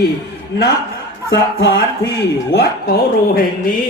ที่ณสถานที่วัดเขาโรแห่งนี้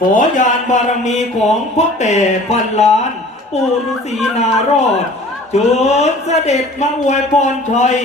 ขอยานบารมีของพ่อแต่พันล้านปู่ฤษีนารอดเชิญเสด็จมาอวยพรชัย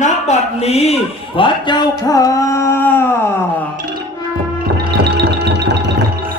ณบัดนี้พระเจ้าค่ะ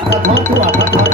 กระทบทั่วพระ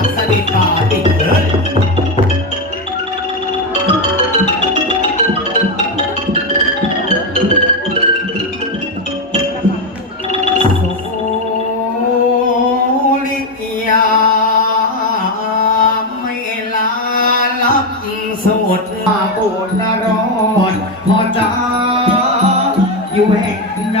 อยู่แห่งใด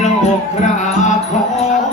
โลกราขอ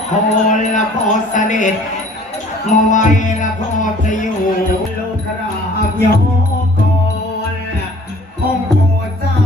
พรละพอเสด็จมาไว้ละพอจะอยู่โลกราบยกก่อนองค์โพจ้า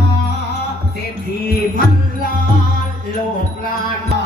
เศรษฐีพันล้านโลกลานมา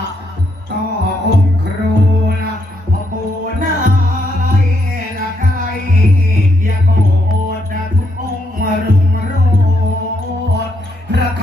ต่อองค์ครูละพอปูนายละไกลอย่าโกรธทุกองค์รุ่งโรจน์รา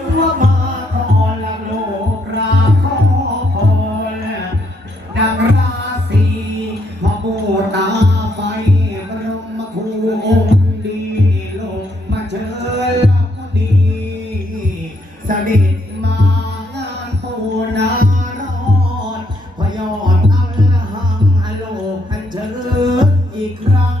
อีกครั้ง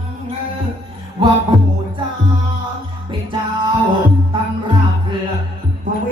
ว่าปู่เจ้าเป็นเจ้าตำรับพระเว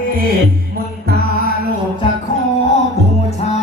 ทมนตราโลกจะขอบูชา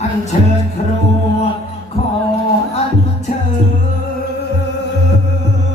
อันเชิญครัวขออันเชิ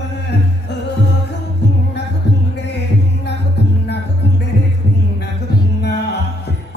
ญเออครึ่งนะครึ่งเด้งนะครึ่งนะครึ่งเด้งครึ่งนะครึ่งนะ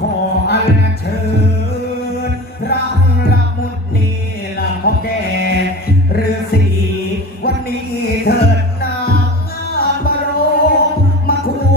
ขออันเชิญรังละมุดนี้ละพ่อแก่ ฤาษีวันนี้เถิดนางงานบารมมาคู่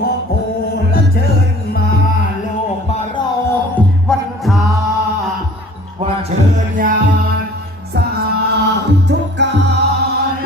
พ่อปู่และเชิญมาโลกบารมวันทาว่าเชิญญาณสาธุการ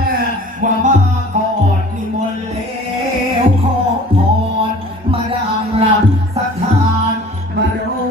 ว่ามาก่อนนิมนต์แล้วขอพรมาดังรับสถานมารุ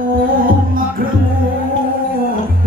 มาครู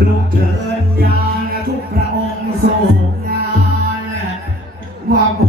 ลูกเชิญญาณทุกพระ องค์ทรงงานว่าบูชา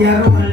ม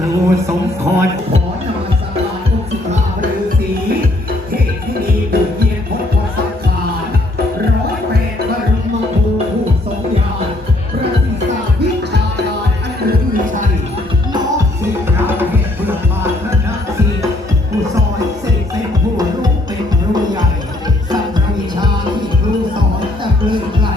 ครูสมคร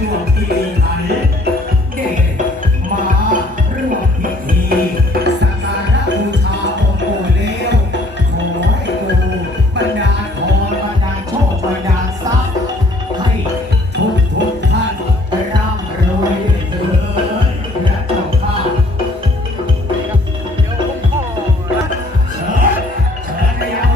you won't.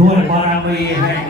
ด้วยบารมีแห่ง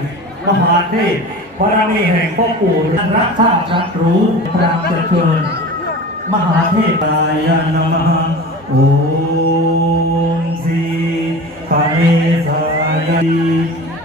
มหาเทพบารมีแห่งพ่อปู่รักษาตรักรู้ปรางเจริญมหาเทพายานะมหาโอมสีปาริสายา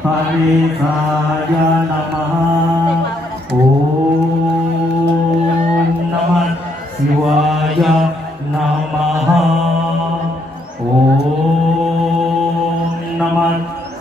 ปาริสายานะมหาโอมนมัสสิวายานะมหา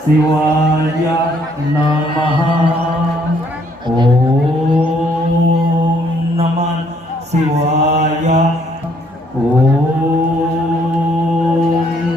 शिवाय नमः ॐ नमः शिवाय ॐ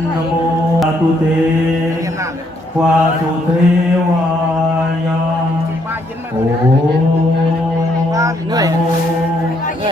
नमो ते वासुदेवाय ॐ नमो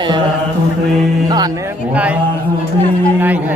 वासुदेवाय वासुदेवाय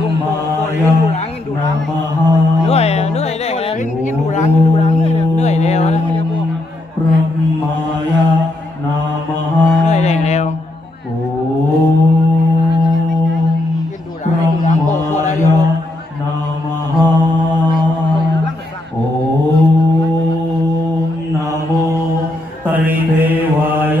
शिवाय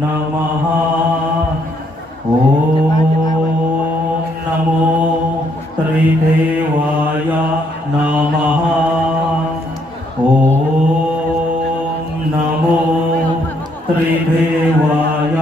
नमः। ॐ नमो त्रिदेवाय नमः। ॐ नमो त्रिदेवाय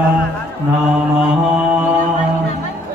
नमः।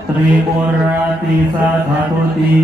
त्रिपुरातिसा धनुति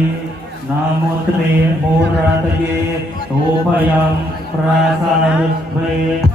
नमो त्रिपुरातये शोभयां प्रासादे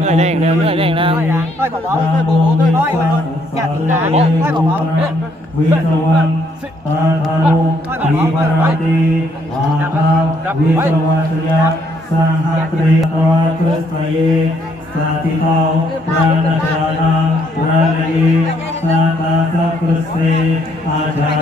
người đen đều người đen đâu tôi bỏ bỏ tôi bỏ tôi nói mà nhà tình đá tôi bỏ bỏ tôi bỏ bỏ tôi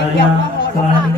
bỏ bỏ